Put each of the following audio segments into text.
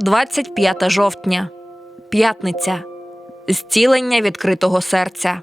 25 жовтня, п'ятниця, зцілення відкритого серця.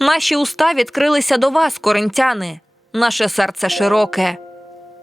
Наші уста відкрилися до вас, коринтяни, наше серце широке.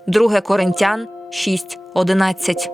2 Коринтян 6.11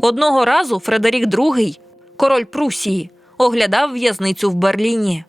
Одного разу Фредерік II, король Прусії, оглядав в'язницю в Берліні.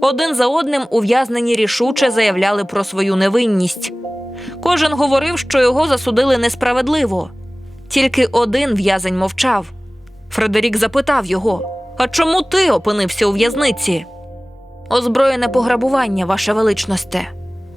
Один за одним ув'язнені рішуче заявляли про свою невинність. Кожен говорив, що його засудили несправедливо. Тільки один в'язень мовчав. Фредерік запитав його: А чому ти опинився у в'язниці? Озброєне пограбування, ваше величносте.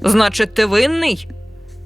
Значить, ти винний?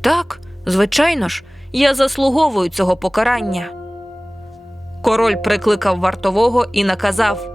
Так, звичайно ж, я заслуговую цього покарання. Король прикликав вартового і наказав: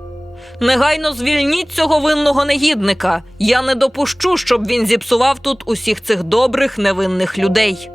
Негайно звільніть цього винного негідника. Я не допущу, щоб він зіпсував тут усіх цих добрих невинних людей.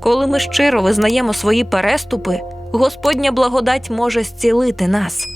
Коли ми щиро визнаємо свої переступи, Господня благодать може зцілити нас.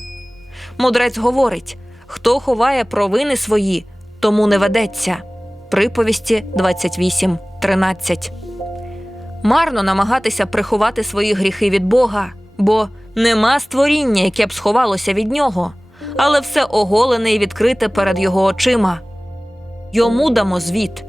Мудрець говорить: хто ховає провини свої, тому не ведеться. Приповісті 28.13 Марно намагатися приховати свої гріхи від Бога, бо нема створіння, яке б сховалося від нього, але все оголене і відкрите перед його очима. Йому дамо звіт.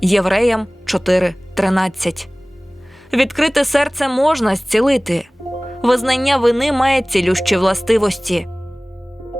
Євреям 4.13 Відкрите серце можна зцілити. Визнання вини має цілющі властивості.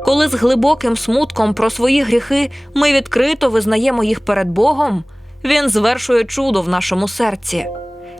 Коли з глибоким смутком про свої гріхи ми відкрито визнаємо їх перед Богом, Він звершує чудо в нашому серці.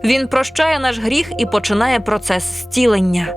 Він прощає наш гріх і починає процес зцілення.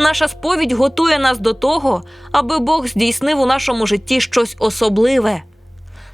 Наша сповідь готує нас до того, аби Бог здійснив у нашому житті щось особливе.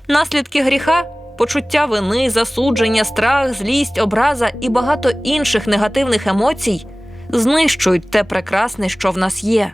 Наслідки гріха почуття вини, засудження, страх, злість, образа і багато інших негативних емоцій знищують те прекрасне, що в нас є.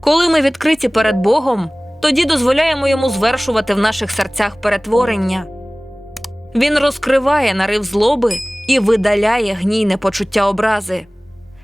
Коли ми відкриті перед Богом, тоді дозволяємо йому звершувати в наших серцях перетворення. Він розкриває нарив злоби і видаляє гнійне почуття образи.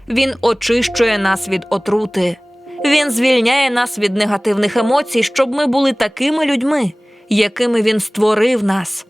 Він очищує нас від отрути. Він звільняє нас від негативних емоцій, щоб ми були такими людьми, якими він створив нас.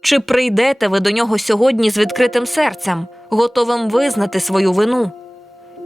Чи прийдете ви до нього сьогодні з відкритим серцем, готовим визнати свою вину?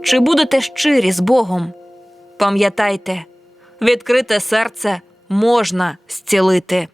Чи будете щирі з Богом? Пам'ятайте, відкрите серце можна зцілити.